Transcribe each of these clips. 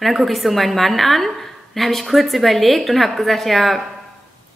Und dann gucke ich so meinen Mann an. Und dann habe ich kurz überlegt und habe gesagt, ja,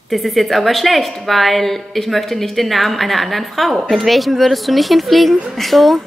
das ist jetzt aber schlecht, weil ich möchte nicht den Namen einer anderen Frau. Mit welchem würdest du nicht hinfliegen? So?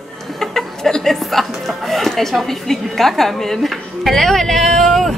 Der Lissandra. Ich hoffe, ich fliege mit gar keinem hin. Hallo, hallo.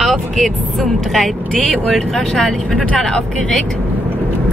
Auf geht's zum 3D-Ultraschall. Ich bin total aufgeregt.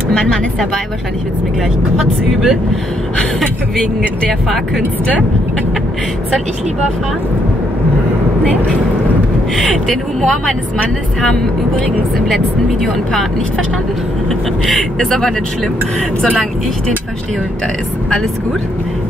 Mein Mann ist dabei. Wahrscheinlich wird es mir gleich kotzübel. Wegen der Fahrkünste. Soll ich lieber fahren? Nee. Den Humor meines Mannes haben übrigens im letzten Video ein paar nicht verstanden. ist aber nicht schlimm, solange ich den verstehe und da ist alles gut.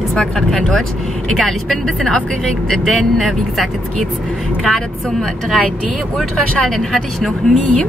Das war gerade kein Deutsch. Egal, ich bin ein bisschen aufgeregt, denn äh, wie gesagt, jetzt geht es gerade zum 3D-Ultraschall. Den hatte ich noch nie.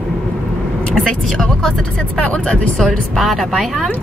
60 Euro kostet das jetzt bei uns, also ich soll das Bar dabei haben.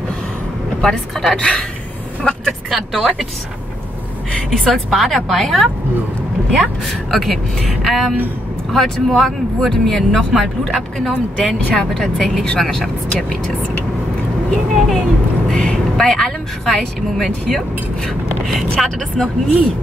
War das gerade War das gerade Deutsch? Ich soll das Bar dabei haben? Ja? Okay. Ähm, heute Morgen wurde mir nochmal Blut abgenommen, denn ich habe tatsächlich Schwangerschaftsdiabetes. Yay! Bei allem schrei ich im Moment hier. Ich hatte das noch nie.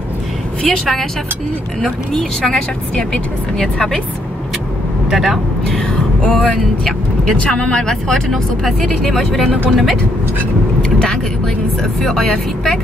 Vier Schwangerschaften, noch nie Schwangerschaftsdiabetes und jetzt habe ich es. Da, da. Und ja, jetzt schauen wir mal, was heute noch so passiert. Ich nehme euch wieder eine Runde mit. Danke übrigens für euer Feedback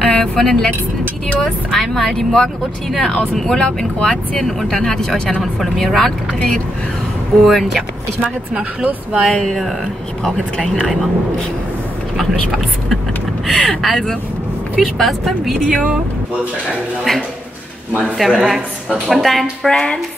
äh, von den letzten Videos. Einmal die Morgenroutine aus dem Urlaub in Kroatien und dann hatte ich euch ja noch ein Follow Me Around gedreht. Und ja, ich mache jetzt mal Schluss, weil äh, ich brauche jetzt gleich einen Eimer. Ich mache nur Spaß. also, viel Spaß beim Video. Der Max da und draußen. dein Friends.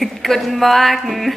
Guten Morgen.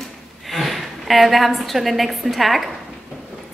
Äh, wir haben es jetzt schon den nächsten Tag.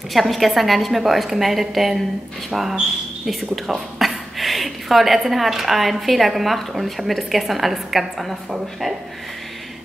Ich habe mich gestern gar nicht mehr bei euch gemeldet, denn ich war nicht so gut drauf. Die Frau Ärztin hat einen Fehler gemacht und ich habe mir das gestern alles ganz anders vorgestellt.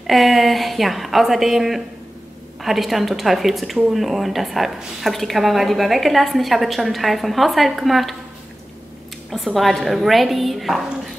Äh, ja, außerdem hatte ich dann total viel zu tun und deshalb habe ich die Kamera lieber weggelassen. Ich habe jetzt schon einen Teil vom Haushalt gemacht soweit äh, ready.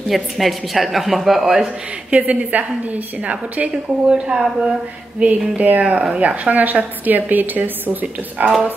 Jetzt melde ich mich halt nochmal bei euch. Hier sind die Sachen, die ich in der Apotheke geholt habe, wegen der äh, ja, Schwangerschaftsdiabetes. So sieht es aus.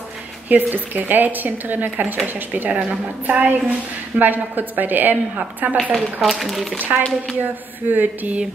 Hier ist das Gerätchen drin, kann ich euch ja später dann nochmal zeigen. Dann war ich noch kurz bei DM, habe Zahnpasta gekauft und diese Teile hier für die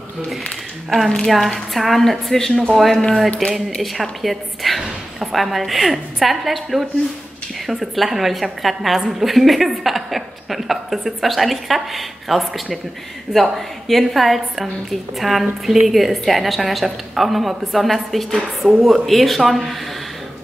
ähm, ja, Zahnzwischenräume, denn ich habe jetzt auf einmal Zahnfleischbluten ich muss jetzt lachen, weil ich habe gerade Nasenbluten gesagt und habe das jetzt wahrscheinlich gerade rausgeschnitten. So, jedenfalls, ähm, die Zahnpflege ist ja in der Schwangerschaft auch nochmal besonders wichtig, so eh schon.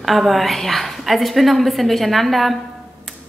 Aber ja, also ich bin noch ein bisschen durcheinander.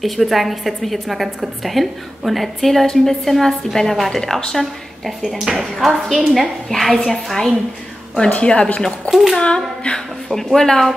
Ich würde sagen, ich setze mich jetzt mal ganz kurz dahin und erzähle euch ein bisschen was. Die Bella wartet auch schon, dass wir dann gleich rausgehen, ne? Ja, ist ja fein. Und hier habe ich noch Kuna vom Urlaub.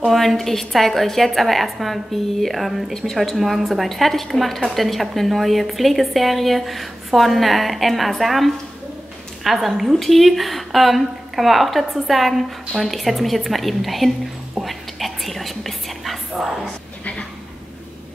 Und ich zeige euch jetzt aber erstmal, wie ähm, ich mich heute Morgen soweit fertig gemacht habe, denn ich habe eine neue Pflegeserie von äh, M. Asam, Asam Beauty, ähm, kann man auch dazu sagen. Und ich setze mich jetzt mal eben dahin und erzähle euch ein bisschen was.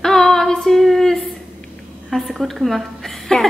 Oh, wie süß. Hast du gut gemacht. Ja.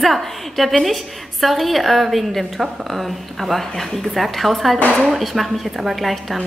So, da bin ich. Sorry äh, wegen dem Top. Äh, aber ja, wie gesagt, Haushalt und so. Ich mache mich jetzt aber gleich dann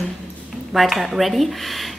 weiter ready,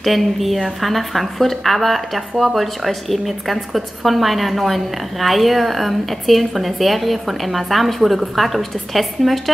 denn wir fahren nach Frankfurt. Aber davor wollte ich euch eben jetzt ganz kurz von meiner neuen Reihe ähm, erzählen, von der Serie von Emma Sam. Ich wurde gefragt, ob ich das testen möchte.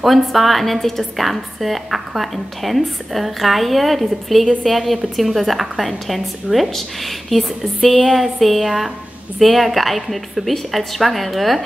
Und zwar nennt sich das Ganze Aqua Intense äh, Reihe, diese Pflegeserie, beziehungsweise Aqua Intense Rich. Die ist sehr, sehr sehr geeignet für mich als Schwangere,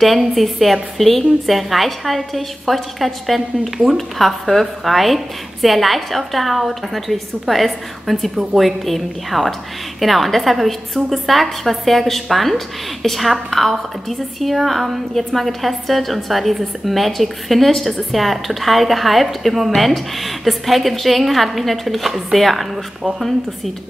denn sie ist sehr pflegend, sehr reichhaltig, feuchtigkeitsspendend und parfümfrei, sehr leicht auf der Haut, was natürlich super ist und sie beruhigt eben die Haut. Genau, und deshalb habe ich zugesagt, ich war sehr gespannt. Ich habe auch dieses hier ähm, jetzt mal getestet und zwar dieses Magic Finish, das ist ja total gehypt im Moment. Das Packaging hat mich natürlich sehr angesprochen, das sieht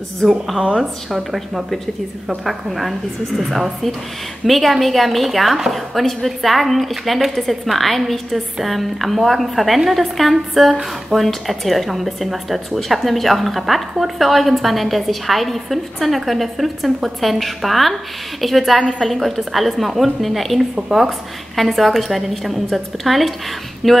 so aus. Schaut euch mal bitte diese Verpackung an, wie süß das aussieht. Mega, mega, mega. Und ich würde sagen, ich blende euch das jetzt mal ein, wie ich das ähm, am Morgen verwende, das Ganze. Und erzähle euch noch ein bisschen was dazu. Ich habe nämlich auch einen Rabattcode für euch. Und zwar nennt er sich Heidi15. Da könnt ihr 15% sparen. Ich würde sagen, ich verlinke euch das alles mal unten in der Infobox. Keine Sorge, ich werde nicht am Umsatz beteiligt. Nur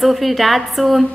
so viel dazu,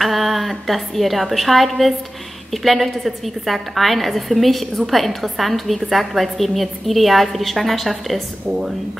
äh, dass ihr da Bescheid wisst. Ich blende euch das jetzt wie gesagt ein. Also für mich super interessant, wie gesagt, weil es eben jetzt ideal für die Schwangerschaft ist und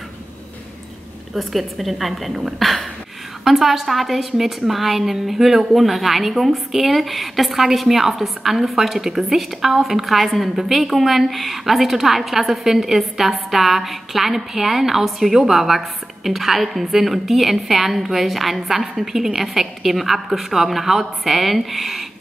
los geht's mit den Einblendungen. Und zwar starte ich mit meinem Hyaluron Reinigungsgel. Das trage ich mir auf das angefeuchtete Gesicht auf in kreisenden Bewegungen. Was ich total klasse finde, ist, dass da kleine Perlen aus Jojoba-Wachs enthalten sind und die entfernen durch einen sanften Peeling-Effekt eben abgestorbene Hautzellen.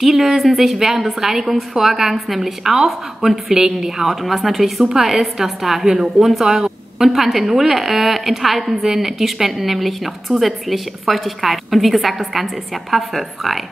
Die lösen sich während des Reinigungsvorgangs nämlich auf und pflegen die Haut. Und was natürlich super ist, dass da Hyaluronsäure und Panthenol äh, enthalten sind. Die spenden nämlich noch zusätzlich Feuchtigkeit. Und wie gesagt, das Ganze ist ja parfümfrei.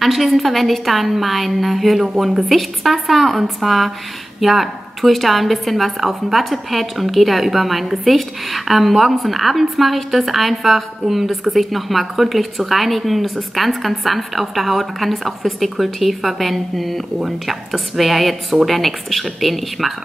Anschließend verwende ich dann mein Hyaluron Gesichtswasser und zwar ja, tue ich da ein bisschen was auf ein Wattepad und gehe da über mein Gesicht. Ähm, morgens und abends mache ich das einfach, um das Gesicht nochmal gründlich zu reinigen. Das ist ganz, ganz sanft auf der Haut. Man kann das auch fürs Dekolleté verwenden und ja, das wäre jetzt so der nächste Schritt, den ich mache.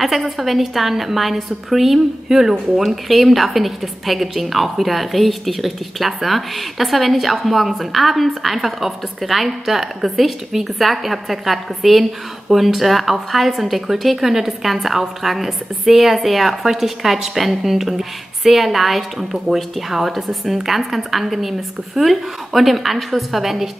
Als nächstes verwende ich dann meine Supreme Hyaluron Creme. Da finde ich das Packaging auch wieder richtig, richtig klasse. Das verwende ich auch morgens und abends, einfach auf das gereinigte Gesicht. Wie gesagt, ihr habt es ja gerade gesehen. Und äh, auf Hals und Dekolleté könnt ihr das Ganze auftragen. Ist sehr, sehr feuchtigkeitsspendend und sehr leicht und beruhigt die Haut. Das ist ein ganz, ganz angenehmes Gefühl. Und im Anschluss verwende ich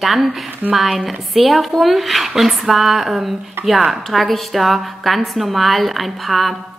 dann mein Serum. Und zwar ähm, ja, trage ich da ganz normal ein paar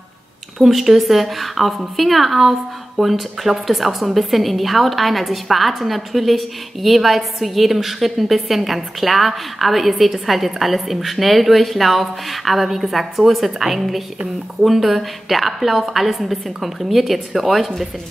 Pumpstöße auf den Finger auf und klopft es auch so ein bisschen in die Haut ein. Also ich warte natürlich jeweils zu jedem Schritt ein bisschen, ganz klar. Aber ihr seht es halt jetzt alles im Schnelldurchlauf. Aber wie gesagt, so ist jetzt eigentlich im Grunde der Ablauf. Alles ein bisschen komprimiert, jetzt für euch ein bisschen.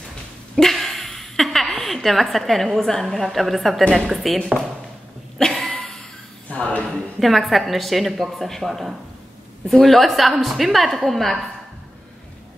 der Max hat keine Hose angehabt, aber das habt ihr nicht gesehen. Der Max hat eine schöne Boxershort an. So läufst du auch im Schwimmbad rum, Max.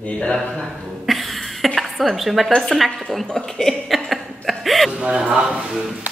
Nee, da lag ich nackt rum. Ach so, im Schwimmbad läufst du nackt rum, okay. Ich muss meine Haare föhnen.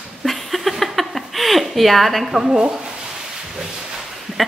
ja, dann komm hoch.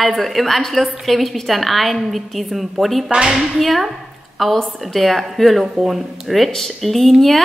Also im Anschluss creme ich mich dann ein mit diesem Bodybalm hier aus der Hyaluron Rich Linie.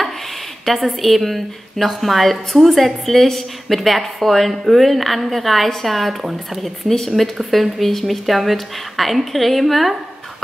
Das ist eben nochmal zusätzlich mit wertvollen Ölen angereichert und das habe ich jetzt nicht mitgefilmt, wie ich mich damit eincreme.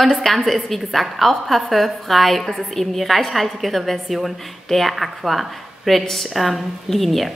Und das Ganze ist, wie gesagt, auch parfümfrei. Das ist eben die reichhaltigere Version der Aqua Rich ähm, Linie.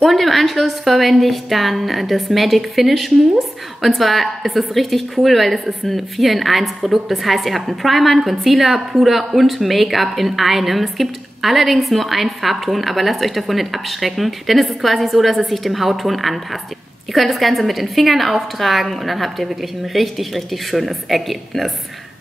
Und im Anschluss verwende ich dann das Magic Finish Mousse. Und zwar ist es richtig cool, weil es ist ein 4 in 1 Produkt. Das heißt, ihr habt einen Primer, einen Concealer, Puder und Make-up in einem. Es gibt allerdings nur einen Farbton, aber lasst euch davon nicht abschrecken, denn es ist quasi so, dass es sich dem Hautton anpasst. Ihr könnt das Ganze mit den Fingern auftragen und dann habt ihr wirklich ein richtig, richtig schönes Ergebnis.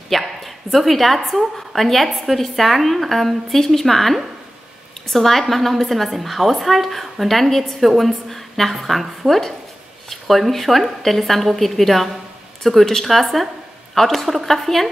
Ja, so viel dazu. Und jetzt würde ich sagen, ähm, ziehe ich mich mal an. Soweit, mache noch ein bisschen was im Haushalt und dann geht es für uns nach Frankfurt. Ich freue mich schon. Der Alessandro geht wieder zur Goethestraße Autos fotografieren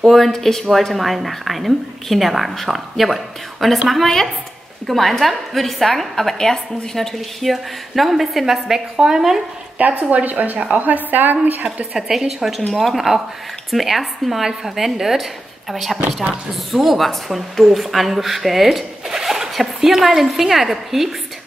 und ich wollte mal nach einem Kinderwagen schauen. Jawohl. Und das machen wir jetzt gemeinsam, würde ich sagen. Aber erst muss ich natürlich hier noch ein bisschen was wegräumen. Dazu wollte ich euch ja auch was sagen. Ich habe das tatsächlich heute Morgen auch zum ersten Mal verwendet. Aber ich habe mich da sowas von doof angestellt. Ich habe viermal den Finger gepiekst,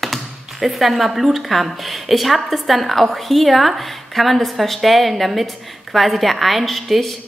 bis dann mal Blut kam. Ich habe das dann auch hier, kann man das verstellen, damit quasi der Einstich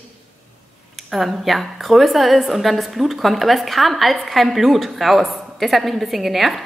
ähm, ja, größer ist und dann das Blut kommt. Aber es kam als kein Blut raus. Das hat mich ein bisschen genervt.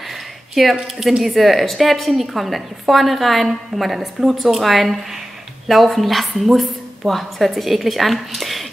Hier sind diese Stäbchen, die kommen dann hier vorne rein, wo man dann das Blut so reinlaufen lassen muss. Boah, das hört sich eklig an.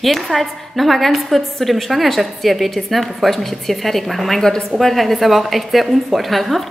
Jedenfalls nochmal ganz kurz zu dem Schwangerschaftsdiabetes, ne, bevor ich mich jetzt hier fertig mache. Mein Gott, das Oberteil ist aber auch echt sehr unvorteilhaft.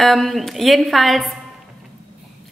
Ähm, jedenfalls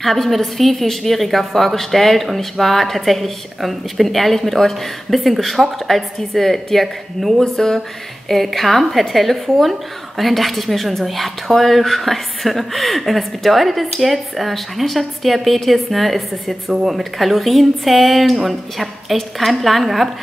habe ich mir das viel, viel schwieriger vorgestellt und ich war tatsächlich, ähm, ich bin ehrlich mit euch, ein bisschen geschockt, als diese Diagnose äh, kam per Telefon und dann dachte ich mir schon so, ja toll, scheiße, was bedeutet das jetzt? Äh, Schwangerschaftsdiabetes, ne? ist das jetzt so mit Kalorienzählen und ich habe echt keinen Plan gehabt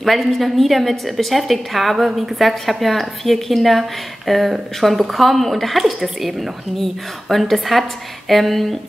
weil ich mich noch nie damit beschäftigt habe. Wie gesagt, ich habe ja vier Kinder äh, schon bekommen und da hatte ich das eben noch nie. Und das hat ähm,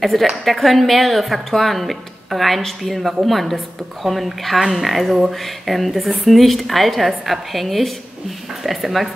also da, da können mehrere Faktoren mit reinspielen, warum man das bekommen kann. Also ähm, das ist nicht altersabhängig, da ist der Max,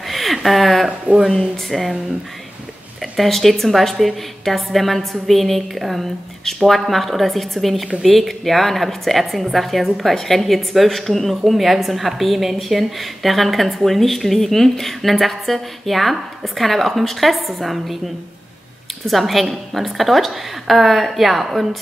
äh, und ähm, da steht zum Beispiel, dass wenn man zu wenig ähm, Sport macht oder sich zu wenig bewegt, ja, dann habe ich zur Ärztin gesagt, ja super, ich renne hier zwölf Stunden rum, ja, wie so ein HB-Männchen, daran kann es wohl nicht liegen. Und dann sagt sie, ja, es kann aber auch mit dem Stress zusammenliegen, zusammenhängen. War das gerade Deutsch? Äh, ja, und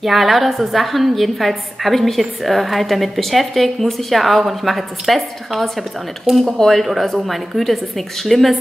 ja, lauter so Sachen. Jedenfalls habe ich mich jetzt äh, halt damit beschäftigt, muss ich ja auch und ich mache jetzt das Beste draus. Ich habe jetzt auch nicht rumgeheult oder so. Meine Güte, es ist nichts Schlimmes.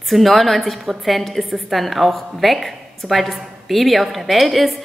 Zu 99 Prozent ist es dann auch weg, sobald das Baby auf der Welt ist.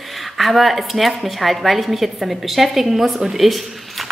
Aber es nervt mich halt, weil ich mich jetzt damit beschäftigen muss und ich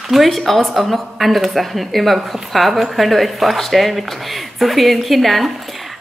durchaus auch noch andere Sachen in meinem Kopf habe. Könnt ihr euch vorstellen, mit so vielen Kindern.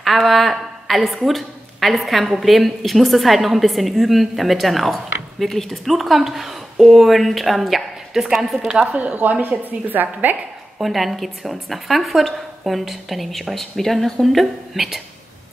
Aber alles gut, alles kein Problem. Ich muss das halt noch ein bisschen üben, damit dann auch wirklich das Blut kommt. Und ähm, ja, das ganze Geraffel räume ich jetzt wie gesagt weg und dann geht es für uns nach Frankfurt und dann nehme ich euch wieder eine Runde mit.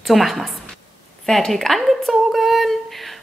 So machen wir es. Fertig angezogen.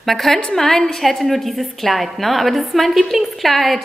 Man könnte meinen, ich hätte nur dieses Kleid, ne? aber das ist mein Lieblingskleid.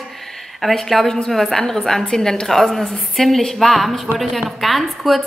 Aber ich glaube, ich muss mir was anderes anziehen, denn draußen ist es ziemlich warm. Ich wollte euch ja noch ganz kurz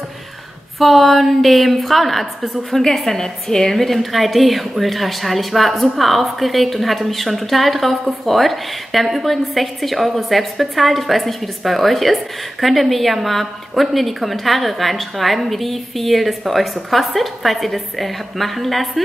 von dem Frauenarztbesuch von gestern erzählen mit dem 3D-Ultraschall. Ich war super aufgeregt und hatte mich schon total drauf gefreut. Wir haben übrigens 60 Euro selbst bezahlt. Ich weiß nicht, wie das bei euch ist. Könnt ihr mir ja mal unten in die Kommentare reinschreiben, wie viel das bei euch so kostet, falls ihr das äh, habt machen lassen.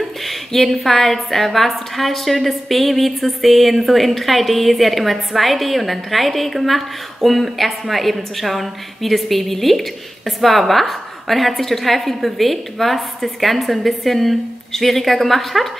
Jedenfalls äh, war es total schön, das Baby zu sehen, so in 3D. Sie hat immer 2D und dann 3D gemacht, um erstmal eben zu schauen, wie das Baby liegt. Es war wach und hat sich total viel bewegt, was das Ganze ein bisschen schwieriger gemacht hat.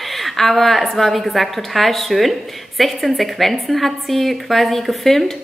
Aber es war, wie gesagt, total schön. 16 Sequenzen hat sie quasi gefilmt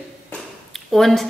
und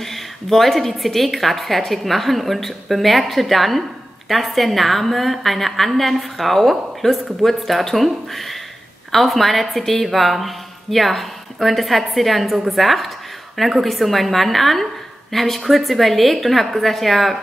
wollte die CD gerade fertig machen und bemerkte dann, dass der Name einer anderen Frau plus Geburtsdatum auf meiner CD war. Ja, und das hat sie dann so gesagt. Und dann gucke ich so meinen Mann an. Dann habe ich kurz überlegt und habe gesagt, ja,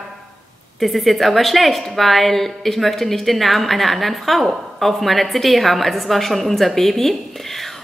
das ist jetzt aber schlecht, weil ich möchte nicht den Namen einer anderen Frau auf meiner CD haben. Also es war schon unser Baby.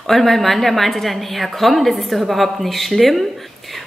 Und mein Mann, der meinte dann, naja, komm, das ist doch überhaupt nicht schlimm.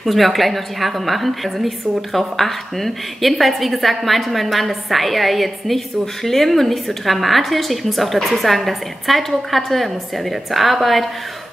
Muss mir auch gleich noch die Haare machen, also nicht so drauf achten. Jedenfalls, wie gesagt, meinte mein Mann, das sei ja jetzt nicht so schlimm und nicht so dramatisch. Ich muss auch dazu sagen, dass er Zeitdruck hatte, er musste ja wieder zur Arbeit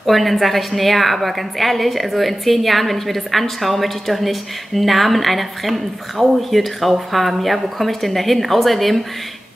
und dann sage ich, naja, aber ganz ehrlich, also in zehn Jahren, wenn ich mir das anschaue, möchte ich doch nicht einen Namen einer fremden Frau hier drauf haben. Ja, wo komme ich denn dahin? Außerdem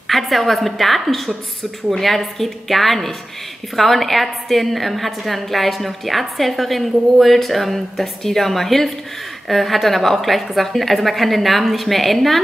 hat es ja auch was mit Datenschutz zu tun. Ja, das geht gar nicht. Die Frauenärztin ähm, hatte dann gleich noch die Arzthelferin geholt, ähm, dass die da mal hilft. Äh, hat dann aber auch gleich gesagt, also man kann den Namen nicht mehr ändern.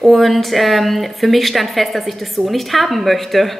Und ähm, für mich stand fest, dass ich das so nicht haben möchte.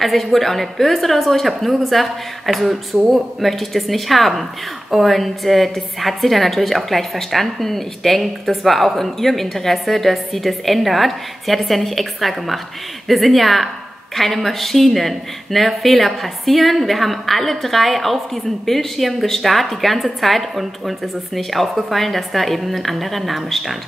Also ich wurde auch nicht böse oder so, ich habe nur gesagt, also so möchte ich das nicht haben. Und äh, das hat sie dann natürlich auch gleich verstanden. Ich denke, das war auch in ihrem Interesse, dass sie das ändert. Sie hat es ja nicht extra gemacht. Wir sind ja keine Maschinen. Ne? Fehler passieren. Wir haben alle drei auf diesen Bildschirm gestarrt die ganze Zeit und uns ist es nicht aufgefallen, dass da eben ein anderer Name stand.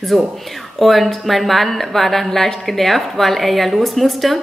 So, und mein Mann war dann leicht genervt, weil er ja los musste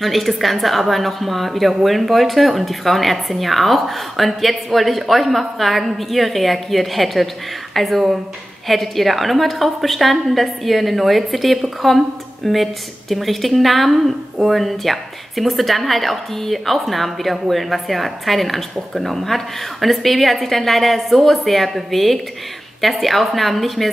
und ich das Ganze aber nochmal wiederholen wollte und die Frauenärztin ja auch. Und jetzt wollte ich euch mal fragen, wie ihr reagiert hättet. Also hättet ihr da auch nochmal drauf bestanden, dass ihr eine neue CD bekommt mit dem richtigen Namen? Und ja, sie musste dann halt auch die Aufnahmen wiederholen, was ja Zeit in Anspruch genommen hat. Und das Baby hat sich dann leider so sehr bewegt, dass die Aufnahmen nicht mehr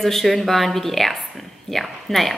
so schön waren wie die ersten. Ja, naja.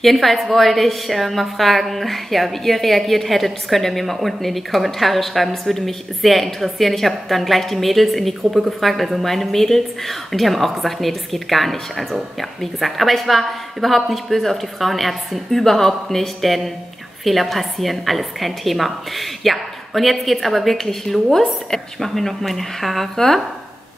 Jedenfalls wollte ich äh, mal fragen, ja, wie ihr reagiert hättet. Das könnt ihr mir mal unten in die Kommentare schreiben. Das würde mich sehr interessieren. Ich habe dann gleich die Mädels in die Gruppe gefragt, also meine Mädels. Und die haben auch gesagt, nee, das geht gar nicht. Also ja, wie gesagt. Aber ich war überhaupt nicht böse auf die Frauenärztin. Überhaupt nicht, denn ja, Fehler passieren, alles kein Thema. Ja, und jetzt geht es aber wirklich los. Ich mache mir noch meine Haare.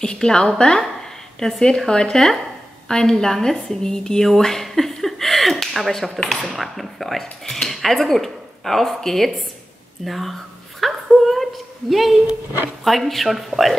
Ich glaube, das wird heute ein langes Video. Aber ich hoffe, das ist in Ordnung für euch. Also gut, auf geht's nach Frankfurt. Yay! Freue mich schon voll.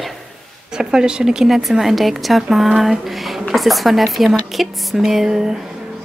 Ich habe voll das schöne Kinderzimmer entdeckt. Schaut mal. Das ist von der Firma Kidsmill.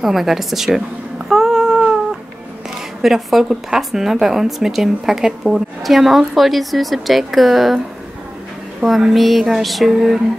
Oh mein Gott, ist das schön. Oh, würde auch voll gut passen, ne, bei uns mit dem Parkettboden. Die haben auch voll die süße Decke. Boah, mega schön.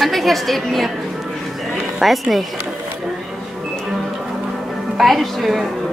An welcher steht mir? Weiß nicht. Beide schön.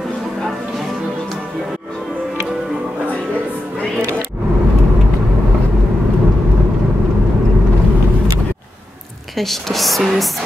Richtig süß.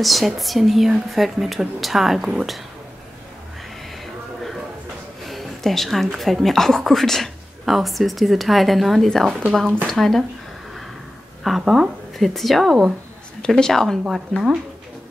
Das Schätzchen hier gefällt mir total gut. Der Schrank gefällt mir auch gut. Auch süß, diese Teile, ne? diese Aufbewahrungsteile. Aber 40 Euro. Ist natürlich auch ein Wort, ne?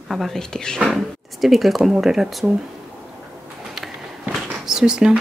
Aber richtig schön. Das ist die Wickelkommode dazu. Süß, ne?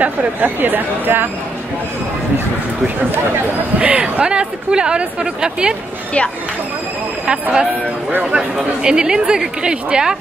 Da fotografiert er. Da. Und hast du coole Autos fotografiert? Ja. Hast du was in die Linse gekriegt, ja?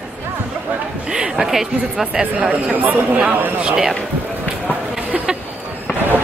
Okay, ich muss jetzt was essen, Leute. Ich habe so Hunger. Ich sterbe.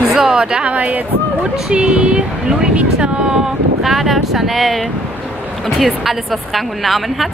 so, da haben wir jetzt Gucci, Louis Vuitton, Prada, Chanel. Und hier ist alles, was Rang und Namen hat.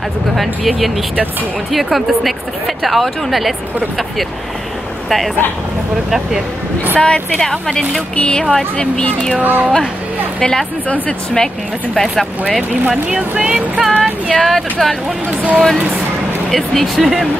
Also gehören wir hier nicht dazu. Und hier kommt das nächste fette Auto und da lässt ihn fotografiert. Da ist er. Er fotografiert. So, jetzt seht ihr auch mal den Luki heute im Video. Wir lassen es uns jetzt schmecken. Wir sind bei Subway, wie man hier sehen kann. Ja, total ungesund. Ist nicht schlimm.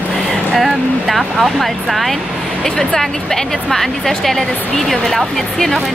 Ähm, darf auch mal sein. Ich würde sagen, ich beende jetzt mal an dieser Stelle das Video. Wir laufen jetzt hier noch in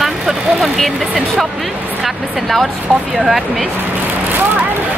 Frankfurt rum und gehen ein bisschen shoppen. Ist gerade ein bisschen laut. Ich hoffe, ihr hört mich.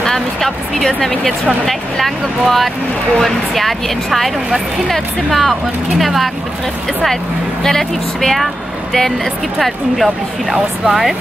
Ähm, ich glaube, das Video ist nämlich jetzt schon recht lang geworden und ja, die Entscheidung, was Kinderzimmer und Kinderwagen betrifft, ist halt relativ schwer, denn es gibt halt unglaublich viel Auswahl.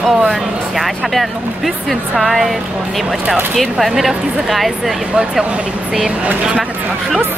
Und ja, ich habe ja noch ein bisschen Zeit und nehme euch da auf jeden Fall mit auf diese Reise. Ihr wollt es ja unbedingt sehen und ich mache jetzt mal Schluss,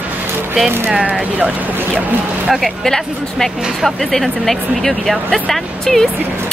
denn äh, die Leute gucken hier. Okay, wir lassen es uns schmecken. Ich hoffe, wir sehen uns im nächsten Video wieder. Bis dann, tschüss!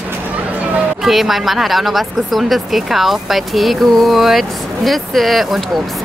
Okay, mein Mann hat auch noch was Gesundes gekauft bei Teegut. Nüsse und Obst.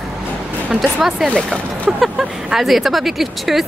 Und das war sehr lecker. Also jetzt aber wirklich Tschüss.